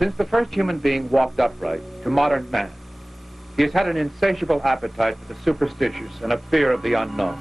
Since the first human being walked upright to modern man, he has had an insatiable appetite for the superstitious and a fear of the unknown.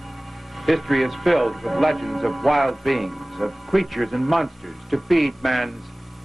History is filled with legends of wild beings, of creatures and monsters to feed man's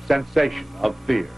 sensation of fear.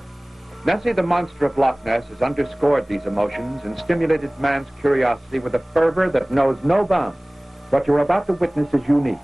Nessie the monster of Loch Ness has underscored these emotions and stimulated man's curiosity with a fervor that knows no bounds. What you're about to witness is unique.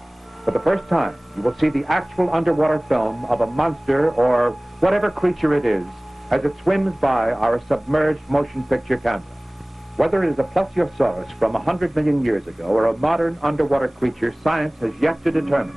For the first time, you will see the actual underwater film of a monster or whatever creature it is as it swims by our submerged motion picture camera. Whether it is a plesiosaurus from 100 million years ago or a modern underwater creature, science has yet to determine.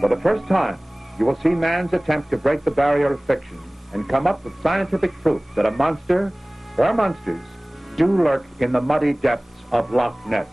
For the first time, you will see man's attempt to break the barrier of fiction and come up with scientific proof that a monster or monsters do lurk in the muddy depths of Loch Ness.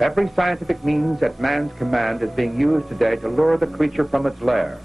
Every scientific means at man's command is being used today to lure the creature from its lair,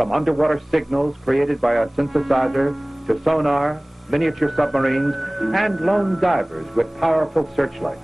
from underwater signals created by a synthesizer to sonar, miniature submarines, and lone divers with powerful searchlights.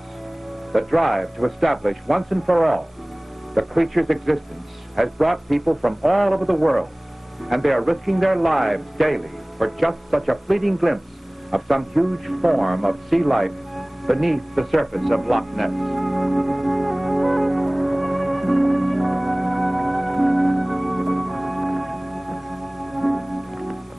The drive to establish once and for all the creature's existence has brought people from all over the world, and they are risking their lives daily for just such a fleeting glimpse of some huge form of sea life beneath the surface of Loch Ness.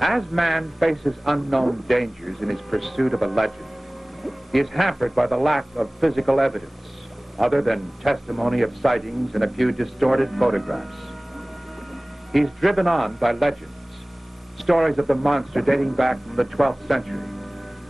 As man faces unknown dangers in his pursuit of a legend, he is hampered by the lack of physical evidence, other than testimony of sightings and a few distorted photographs. He's driven on by legends, stories of the monster dating back from the 12th century,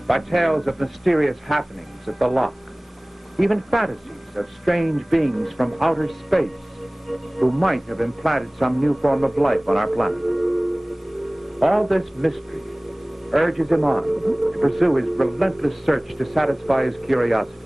by tales of mysterious happenings at the loch, even fantasies of strange beings from outer space who might have implanted some new form of life on our planet. All this mystery urges him on to pursue his relentless search to satisfy his curiosity,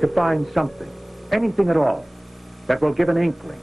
to find something, anything at all, that will give an inkling,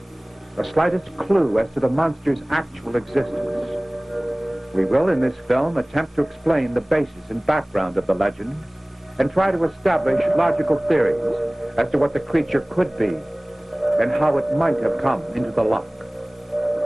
the slightest clue as to the monster's actual existence. We will, in this film, attempt to explain the basis and background of the legend and try to establish logical theories as to what the creature could be and how it might have come into the loch.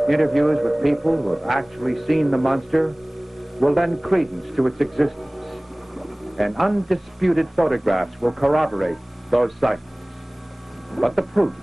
Interviews with people who have actually seen the monster will lend credence to its existence, and undisputed photographs will corroborate those sightings. But the proof,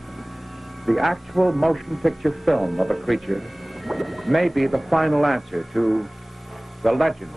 the actual motion picture film of a creature, may be the final answer to the legend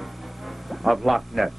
of Loch Ness.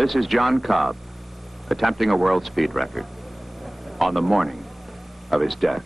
This is John Cobb attempting a world speed record on the morning of his death.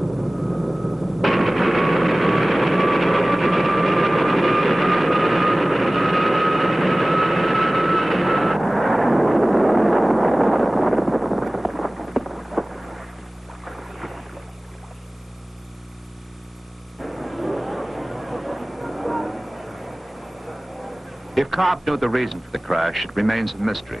If Cobb knew the reason for the crash, it remains a mystery.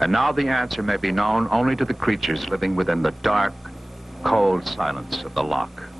And now the answer may be known only to the creatures living within the dark, cold silence of the loch.